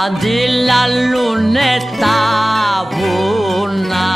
αντιλαλούνε τα βουνά.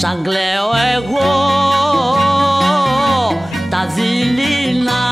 Σαν κλαίω εγώ τα δειλινά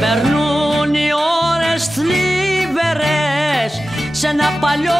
περνούν οι ώρες θλίβερες σε ένα παλιό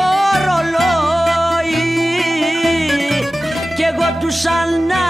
ρολόι κι εγώ τους αναστεναγμούς τους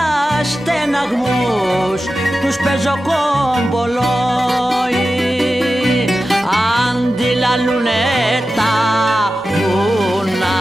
παίζω κομπολόι. Αντιλαλούνε τα βουνά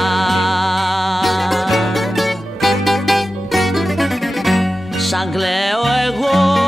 σαν κλαίω εγώ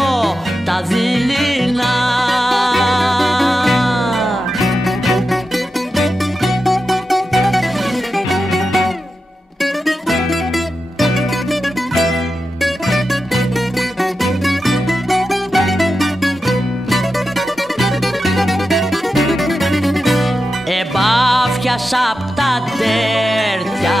Εμπάφιασα απ' τα τέρτια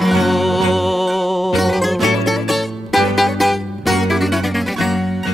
μου.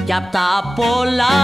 Κι απ' τα πολλά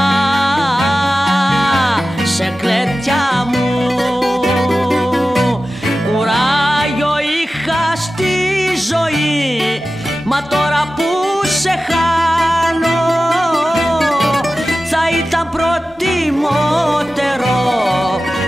σε κλέτια μου. Κουράγιο είχα στη ζωή μα τώρα που σε χάνω θα ήταν προτιμότερο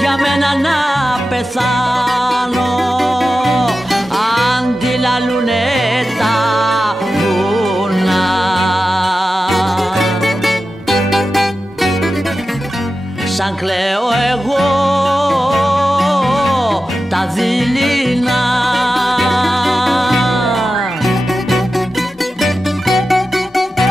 για μένα να πεθάνω. Αντιλαλούνε τα βουνά σαν κλαίω εγώ τα δειλινά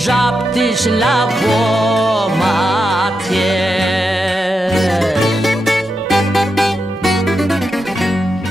μου γκρίζα απ' τις λαβομάτιες.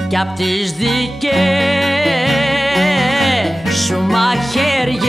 Κι απ' τις δικές σου μαχαιριές.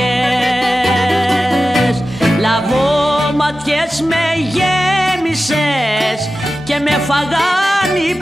Λαβόματιες με γέμισες και με φαγάν οι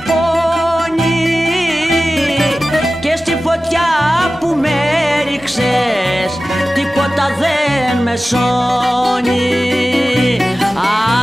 μεσόνι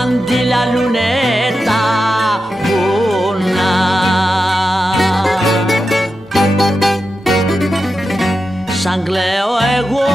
Άντι la lunetta Σαν κλαίω εγώ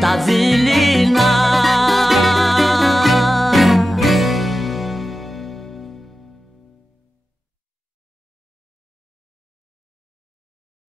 τα δειλινά